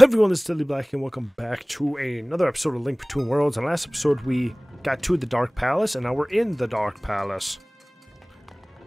Everyone, this is Deadly Black and welcome back to another episode of Link Between Worlds. And last episode we got to the Dark Palace and now we're in the Dark Palace.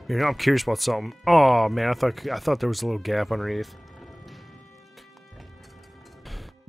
You know, I'm curious about something. Oh man, I thought I thought there was a little gap underneath.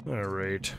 Alright.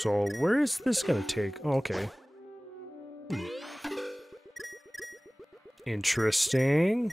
So where is this gonna take? Oh, okay. Hmm. Interesting.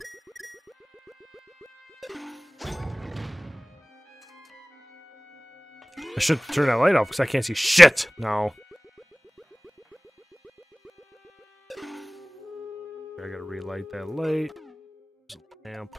I should turn that light off because I can't see shit now. I gotta relight that light. There's a lamp.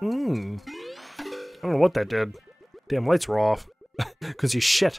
Hmm. I don't know what that did. Damn lights were off. Because he's shit.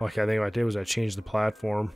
Okay, I think what I did was I changed the platform.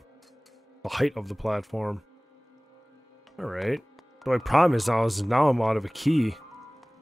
The height of the platform. Alright. Only problem is now is now I'm out of a key.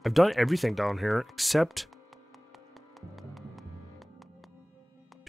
I've done everything down here except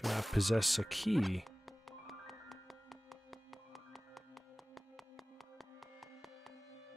do not possess a key.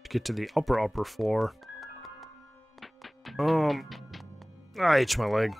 To get to the upper upper floor. Um I itch my leg.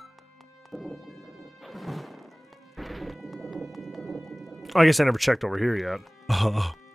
I guess I never checked over here yet.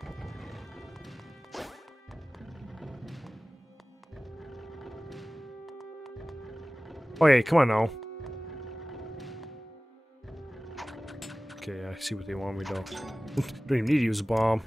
Oh, yeah, come on now. Okay, I see what they want me to do. Don't even need to use a bomb.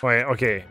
Oh, yeah, okay.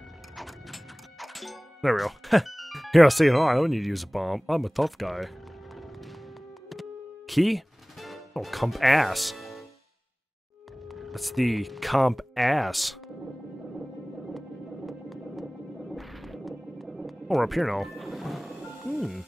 There we go. Here, I'll say, know, I don't need to use a bomb. I'm a tough guy. Key? Oh, comp ass. That's the comp ass. Oh, we're up here now. Hmm.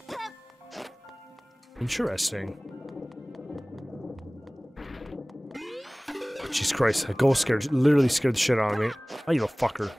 Interesting. Oh, Jesus Christ, a ghost scared, literally scared the shit out of me. Oh, you little fucker.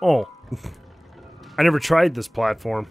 Oh. I never tried this platform.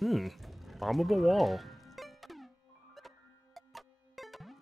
Hmm. Bombable wall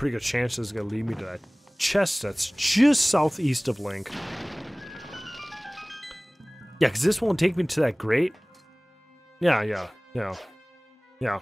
pretty good chance this is going to lead me to that chest that's just southeast of Link. Yeah, because this won't take me to that grate. Yeah, yeah, yeah, yeah.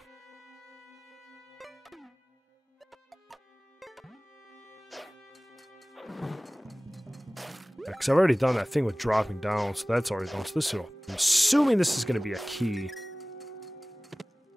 Because I've already done that thing with dropping down, so that's already done. So this is, I'm assuming this is going to be a key.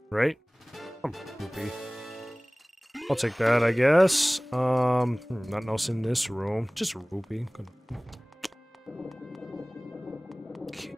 Right? I'm be. I'll take that, I guess. Um, hmm, nothing else in this room. Just a rupee. Okay.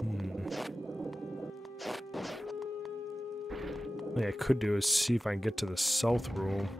Hmm. What I could do is see if I can get to the south room.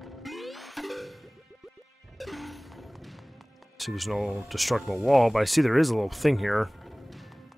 See, there's no destructible wall, but I see there is a little thing here.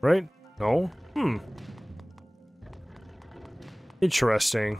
Right? No? Hmm. Interesting.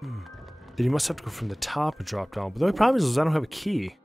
Hmm. Then you must have to go from the top and drop down. But the only problem is, is I don't have a key.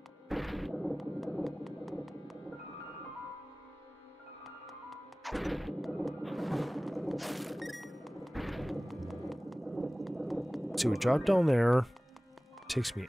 See, we drop down there. Takes me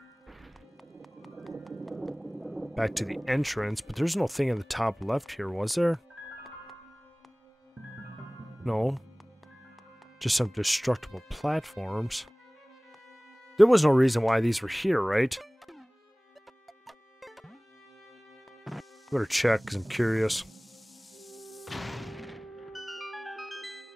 back to the entrance, but there's no thing in the top left here, was there? No. Just some destructible platforms. There was no reason why these were here, right? Better check, because I'm curious.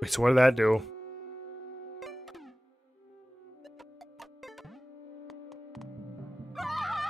Wait, so what did that do?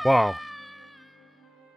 Wow.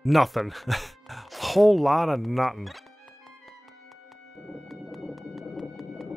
Nothing. Whole lot of nothing.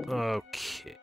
Okay.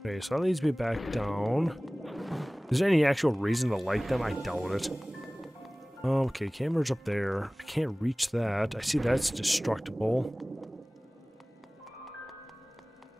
Okay, so that leads me back down. Is there any actual reason to light them? I doubt it. Okay, camera's up there. I can't reach that. I see that's destructible.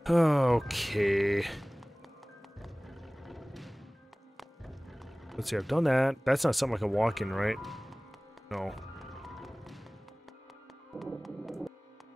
Okay. Let's see, I've done that. That's not something I can walk in, right? No.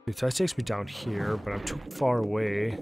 That takes me down here, but I'm too far away.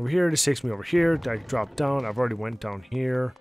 Over here, this takes me over here. I drop down. I've already went down here.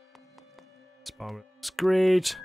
Bomb is great.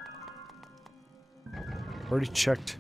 Already checked.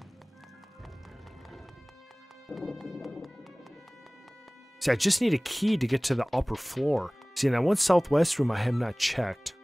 See, I just need a key to get to the upper floor. See, that one southwest room I have not checked.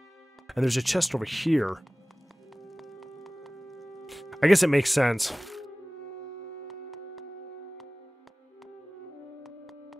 And there's a chest over here. I guess it makes sense.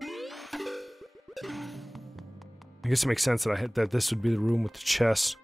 I guess it makes sense that I had, that this would be the room with the chest.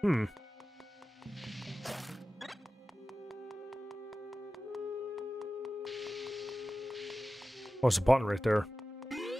Hmm. Oh, there's a button right there.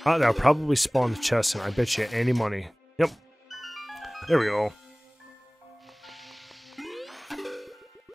Ah, that'll probably spawn the chest, and I bet you any money. Yep. There we go.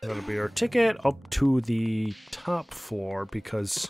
That'll be our ticket up to the top floor because...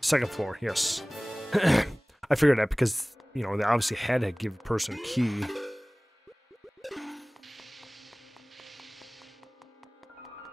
Second floor, yes. I figured that because, you know, they obviously had to give a person a key.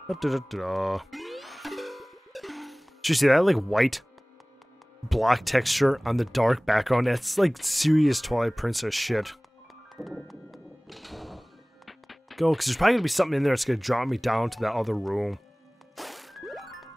Da -da -da Did you see that, like, white block texture on the dark background? That's, like, serious Twilight Princess shit. Go, because there's probably going to be something in there that's going to drop me down to that other room.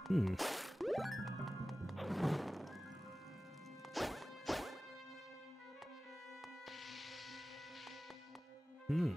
Hmm. Hmm.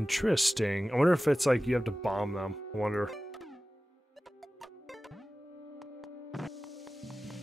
Interesting. I wonder if it's like you have to bomb them. I wonder.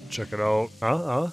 Check it out. Uh-uh.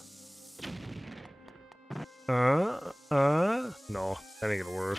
Uh, uh. No, that ain't gonna work.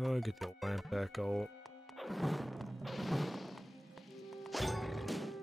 Oh, get the lamp back out.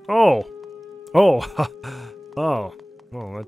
Oh! Oh! oh. Oh, that...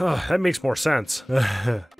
Oh, that makes more sense.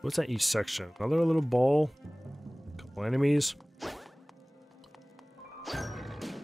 What's that each section? Another little ball? A couple enemies?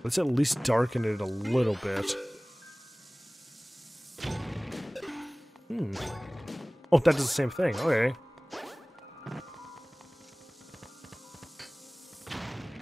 Let's at least darken it a little bit. Hmm. Oh, that does the same thing. Okay.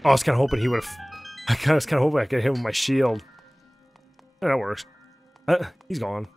Oh, I was kind of hoping he would have... I was kind of hoping I could hit him with my shield. Yeah, that works. Uh, he's gone.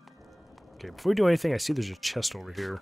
Okay, before we do anything, I see there's a chest over here.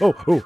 Oh, oh.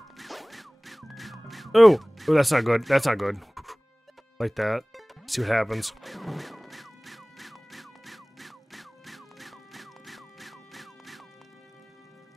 Oh, oh, that's not good. That's not good. Like that. See what happens.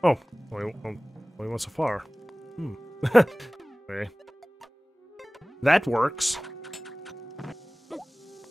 Oh, only, only one so far. Hmm. okay. That works.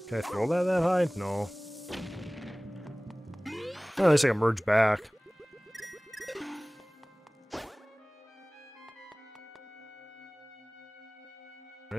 Can I throw that that high? No. Oh, at least I can merge back.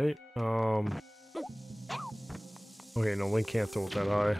Right, um... Okay, no, Link can't throw it that high.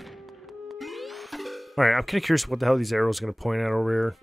Alright, I'm kind of curious what the hell these arrows going to point at over here.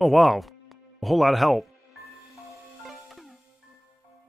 Oh, wow. A whole lot of help.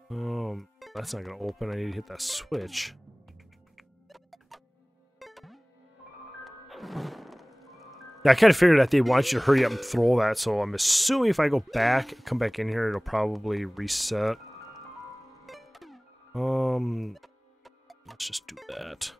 Um, that's not going to open. I need to hit that switch. Yeah, I kind of figured that they want you to hurry up and throw that, so I'm assuming if I go back, come back in here, it'll probably reset. Um, let's just do that.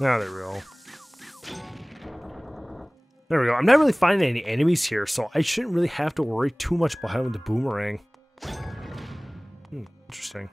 Now ah, there we go. There we go. I'm not really finding any enemies here, so I shouldn't really have to worry too much about having the boomerang. Hmm, interesting.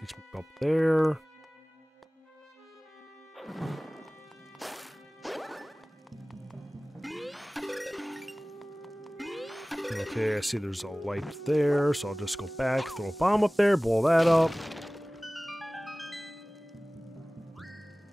Takes me up there. Okay, I see there's a light there, so I'll just go back, throw a bomb up there, blow that up.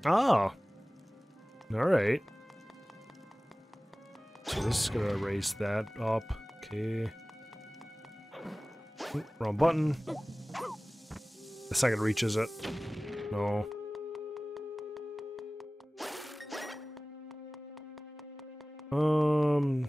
Ah, Alright. So this is gonna raise that up. Okay. Wrong button. Second reaches it. No. Um.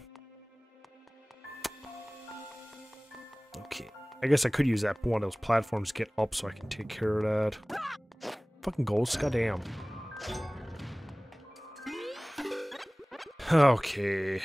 Okay. I guess I could use that one of those platforms get up so I can take care of that. Fucking ghosts, goddamn. Okay.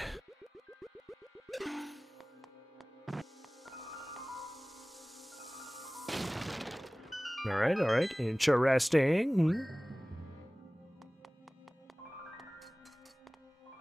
Alright, alright. Interesting. Hmm.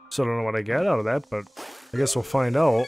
So I don't know what I get out of that, but I guess we'll find out.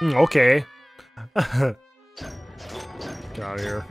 Mm, okay. Get out of here.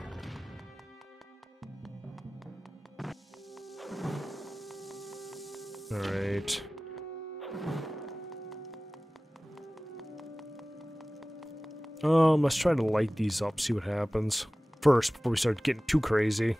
Um, let's try to light these up, see what happens. First, before we start getting too crazy.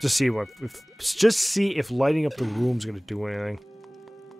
Just see what, if, just see if lighting up the room's gonna do anything.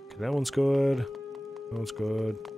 Okay, that one's good. That one's good. Oh,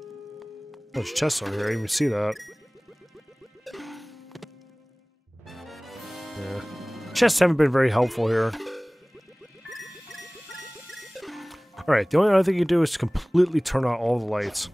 there's chests on here, I didn't even see that. Chests haven't been very helpful here. Alright, the only other thing you can do is completely turn on all the lights.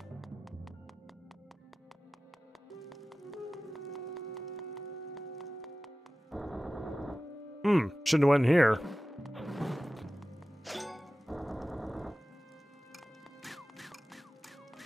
Hmm, shouldn't have went in here.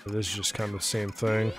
This is just kind of the same thing.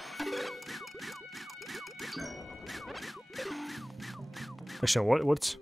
Actually, what what's...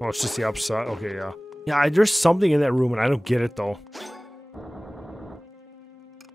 Oh, it's just the upside. Okay, yeah. Yeah, I, there's something in that room and I don't get it though.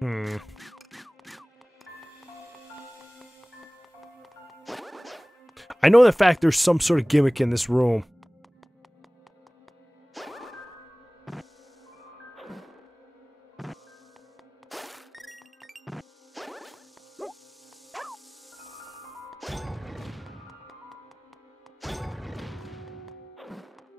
Hmm. I know the fact there's some sort of gimmick in this room.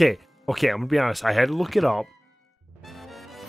Okay, okay, I'm gonna be honest. I had to look it up.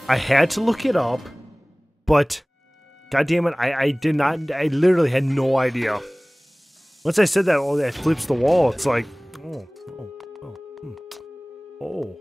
I had to look it up, but god damn it, I, I did not I literally had no idea. Once I said that, oh that flips the wall, it's like oh, oh, oh, hmm. oh.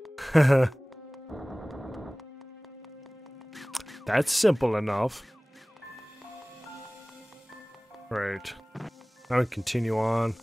That's simple enough. Right. Now we continue on.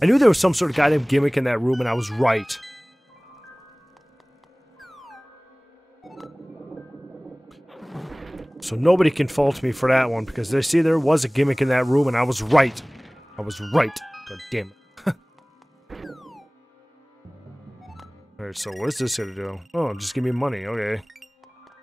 I knew there was some sort of goddamn gimmick in that room, and I was right. So nobody can fault me for that one, because they see there was a gimmick in that room, and I was right. I was right. God damn it. Alright, so what is this here to do? Oh, just give me money. Okay.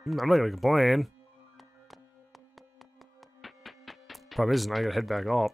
I'm not gonna complain. Problem isn't, I gotta head back up.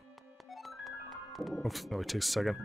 Oh, no, it takes a second.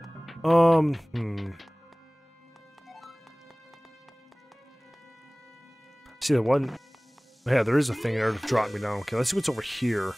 Um, hmm. See the one... Yeah, there is a thing there to drop me down. Okay, let's see what's over here.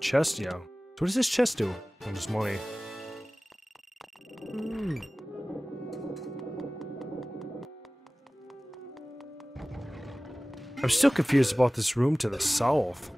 Chest, yeah. So what does this chest do? Oh, just money. Hmm. I'm still confused about this room to the south.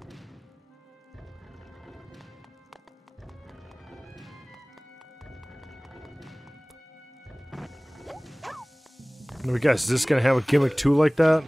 Let me guess, is this gonna have a gimmick too like that?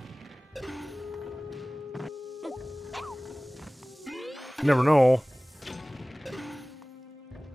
Never know.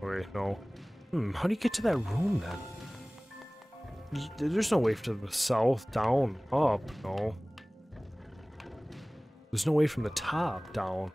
Wait, no. Hmm, how do you get to that room then? There's no way to the south, down, up, no. There's no way from the top down.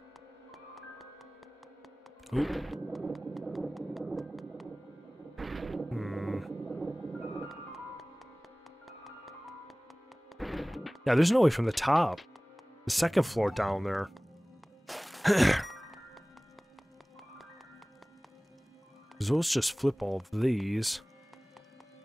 Yeah, there's no way from the top. The second floor down there. Those just flip all of these.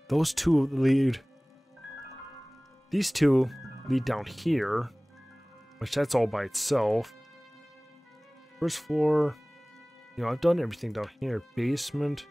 Those two lead... These two lead down here. Which that's all by itself. First floor... You know, I've done everything down here. Basement.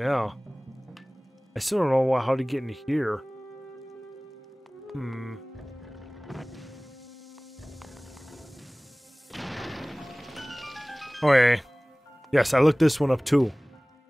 Yeah. I still don't know how to get in here. Hmm. Okay. Yes, I looked this one up too.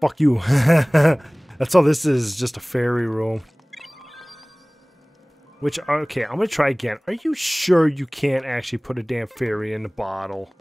Fuck you. That's all this is, just a fairy room. Which, okay, I'm gonna try again. Are you sure you can't actually put a damn fairy in the bottle?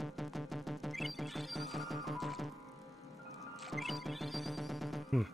Hmm.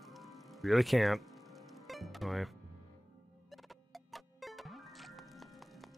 Really can't. Alright.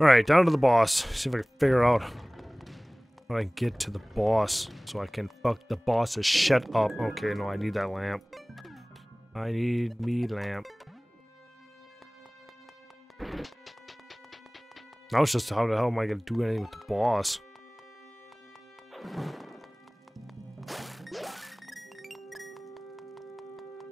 Alright, down to the boss. See if I can figure out how I get to the boss so I can fuck the boss's shut up. Okay, no, I need that lamp. I need me lamp. Now it's just how the hell am I gonna do anything with the boss?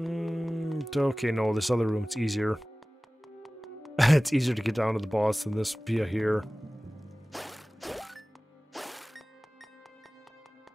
Mm, okay, no, this other room. room's easier. it's easier to get down to the boss than this via here.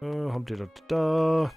Uh, hum da da da.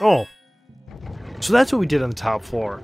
Oh. So that's what we did on the top floor.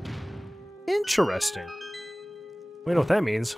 Interesting. We know what that means.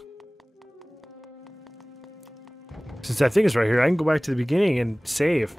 Since that thing is right here, I can go back to the beginning and save.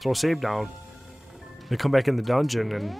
Throw save down. Then come back in the dungeon and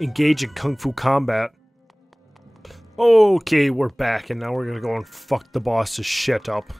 engage in kung fu combat. Okay, we're back, and now we're gonna go and fuck the boss's shit up.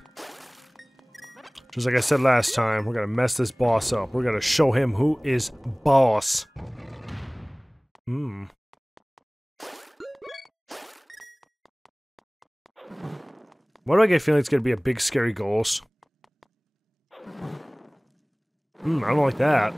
Just like I said last time, we're gonna mess this boss up. We're gonna show him who is boss. Hmm. Why do I get a feeling it's gonna be a big scary ghost? Hmm, I don't like that.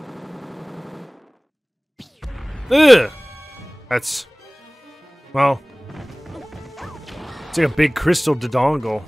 Ugh! That's... Well... It's like a big crystal dodongo.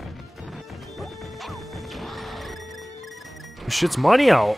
Shit's money out.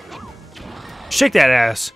Shake that ass.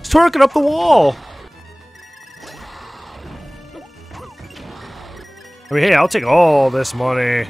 It's twerking up the wall. I mean, hey, I'll take all this money.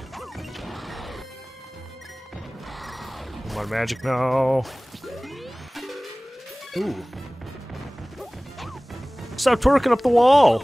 Come on, magic now. Ooh. Stop twerking up the wall!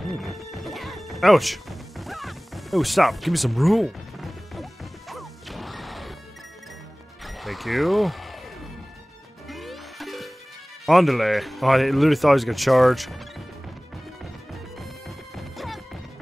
Hmm. Ouch! Oh, stop. Give me some room. Thank you. Delay. Oh, I literally thought he was gonna charge.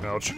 Ouch.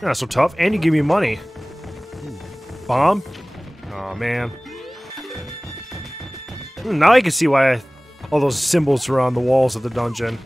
Not so tough, and you give me money. Bomb? Oh man. Hmm, now I can see why all those symbols are on the walls of the dungeon.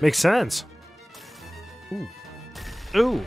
Makes sense. Ooh. Ooh.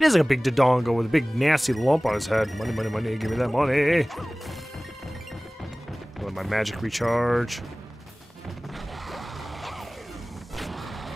Is like a big Dodongo with a big nasty lump on his head. Money, money, money, give me that money. Let my magic recharge.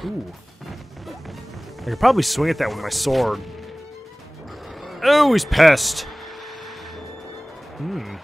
Ooh. I could probably swing at that with my sword. Oh, he's pissed. Hmm.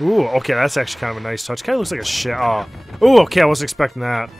Ooh, okay, that's actually kind of a nice touch. Kind of looks like a shit. Oh. Ooh, okay, I wasn't expecting that.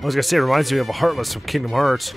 I was gonna say, it reminds me of a Heartless from Kingdom Hearts.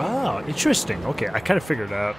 Oh, interesting. Okay, I kind of figured out.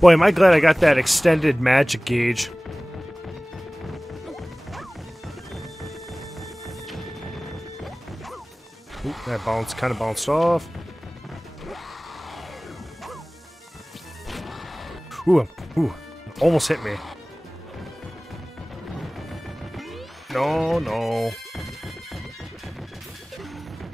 Boy, am I glad I got that extended magic gauge. That bounce kind of bounced off. Ooh, ooh, almost hit me. No, no.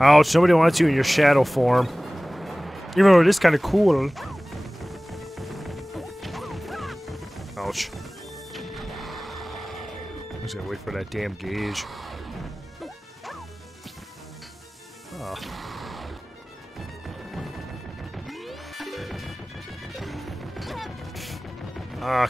Ouch, nobody wants you in your shadow form. Even though it is kind of cool. Ouch. I'm just gonna wait for that damn gauge.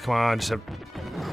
Come on, just have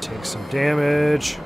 take some damage.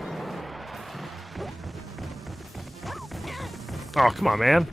Oh, come on, man.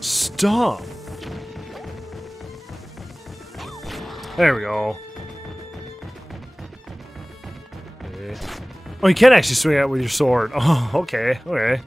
Stop. There we go. Oh, you can actually swing out with your sword. Oh, okay, okay.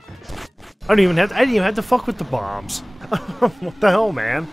I don't even have to, I didn't even have to fuck with the bombs. what the hell, man?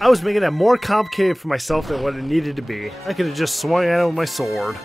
I was making that more complicated for myself than what it needed to be. I could have just swung at him with my sword.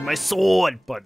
My sword, but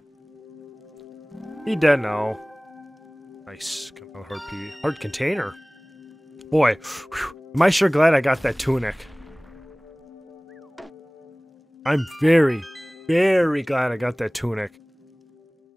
he dead now. Nice, hard P, heart container. Boy, whew, am I sure glad I got that tunic. I'm very, very glad I got that tunic.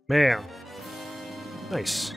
Man. Nice.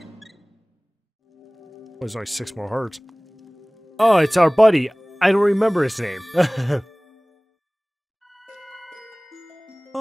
Oh, there's only six more hearts. Oh, it's our buddy. I don't remember his name. uh,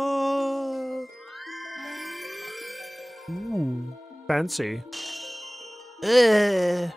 ooh, fancy. Uh.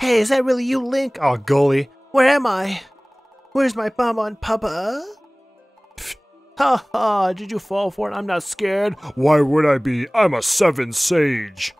Hey, is that really you, Link? Oh, Gulley. Where am I? Where's my bomb on Papa? Ha ha, did you fall for it? I'm not scared. Why would I be? I'm a seven sage.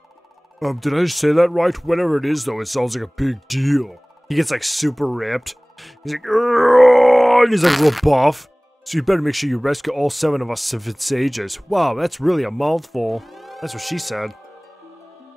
Um, did I say that right? Whatever it is, though, it sounds like a big deal. He gets, like, super ripped. He's like, and he's like real buff. So you better make sure you rescue all seven of us seven sages. Wow, that's really a mouthful. That's what she said.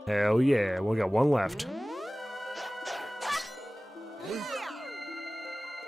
Hell yeah, we got one left.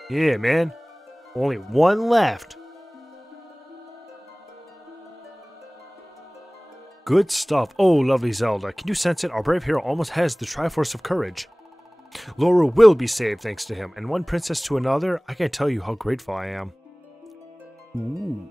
Yeah, man. Only one left. Good stuff. Oh, lovely Zelda. Can you sense it? Our brave hero almost has the Triforce of Courage. Lorule will be saved thanks to him, and one princess to another, I can't tell you how grateful I am. Ooh,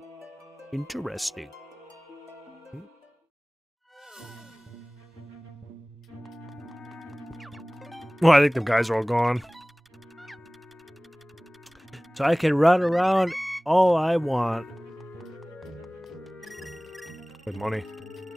interesting. Well, I think the guys are all gone. So I can run around all I want. With money.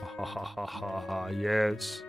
ha ha ha ha ha, yes.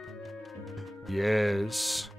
Yes.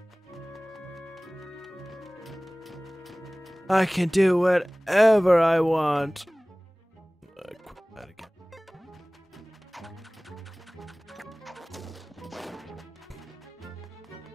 I can do whatever I want. Uh,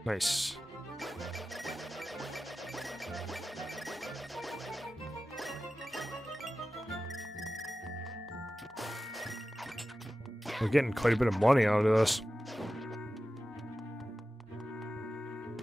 nice. We're getting quite a bit of money out of this.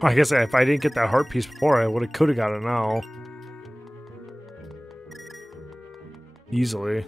I guess if I didn't get that heart piece before, I would have could have got it now. Easily.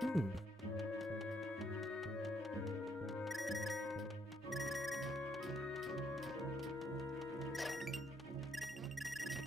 Hmm.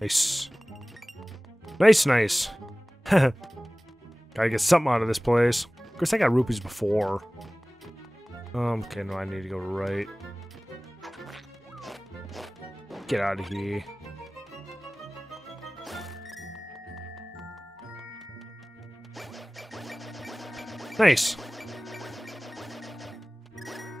Nice. Nice, nice. Gotta get something out of this place. Of course, I got rupees before. Um, okay, no, I need to go right. Get out of here. Nice.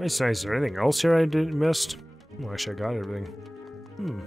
Nice, nice. Is there anything else here I didn't missed? Oh, actually, I got everything. Hmm.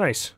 Nice.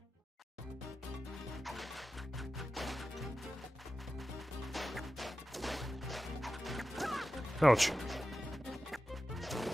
Ouch.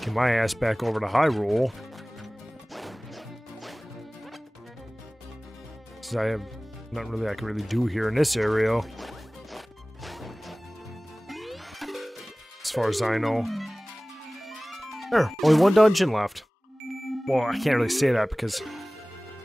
Get my ass back over to Hyrule. Since I have not really I can really do here in this area. As far as I know. There, only one dungeon left. Well, I can't really say that because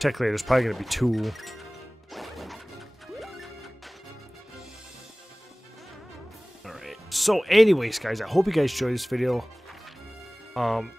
technically there's probably going to be two. Alright. So anyways, guys, I hope you guys enjoyed this video. Um,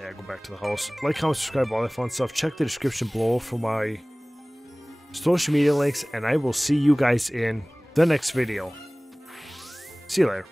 yeah, go back to the house. Like, comment, subscribe, all that fun stuff. Check the description below for my social media links, and I will see you guys in the next video. See you later.